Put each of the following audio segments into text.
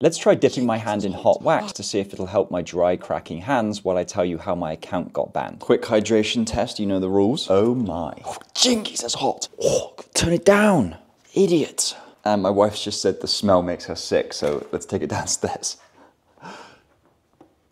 Let's try dipping my hand in hot wax to see if it'll help my dry, cracking hands while I tell you how my account got banned. Quick hydration test, you know the rules. Oh my. Oh, jinkies, that's hot. Oh, turn it down. Idiot. And my wife's just said the smell makes her sick, so let's take it downstairs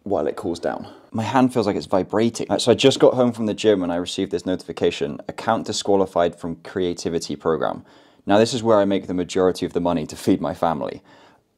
while it cools down. My hand feels like it's vibrating. Right, so I just got home from the gym and I received this notification, account disqualified from creativity program. Now this is where I make the majority of the money to feed my family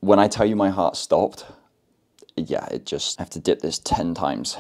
when I tell you my heart stopped, yeah, it just I have to dip this 10 times.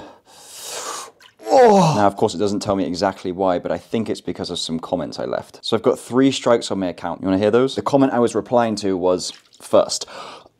Now, of course, it doesn't tell me exactly why, but I think it's because of some comments I left. So I've got three strikes on my account. You want to hear those? The comment I was replying to was first.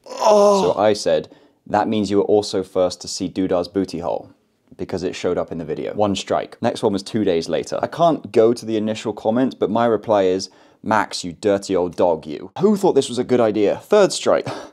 Oh. So I said, that means you were also first to see Duda's booty hole because it showed up in the video. One strike. Next one was two days later. I can't go to the initial comment, but my reply is, Max, you dirty old dog, you. Who thought this was a good idea? Third strike.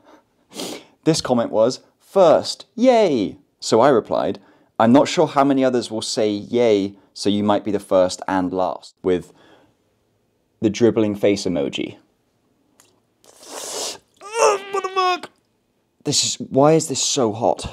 this comment was, first, yay. So I replied, I'm not sure how many others will say yay, so you might be the first and last, with the dribbling face emoji. This is, why is this so hot?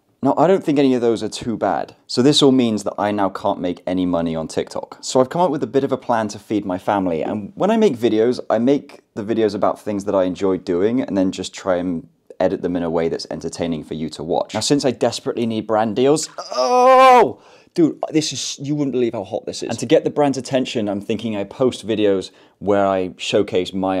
Now, I don't think any of those are too bad. So this all means that I now can't make any money on TikTok. So I've come up with a bit of a plan to feed my family. And when I make videos, I make the videos about things that I enjoy doing and then just try and edit them in a way that's entertaining for you to watch. Now, since I desperately need brand deals, oh, dude, this is, you wouldn't believe how hot this is. And to get the brand's attention, I'm thinking I post videos where I showcase my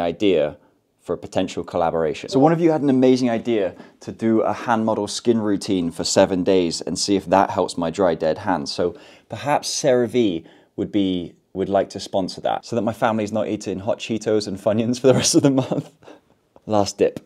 idea for a potential collaboration. So one of you had an amazing idea to do a hand model skin routine for seven days and see if that helps my dry dead hands. So perhaps CeraVe would be would like to sponsor that so that my family's not eating hot Cheetos and Funyuns for the rest of the month. Last dip.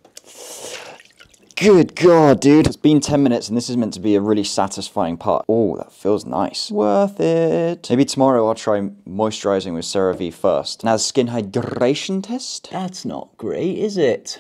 Good God, dude. It's been 10 minutes and this is meant to be a really satisfying part. Oh, that feels nice. Worth it. Maybe tomorrow I'll try moisturizing with CeraVe first. Now, skin hydration test? That's not great, is it?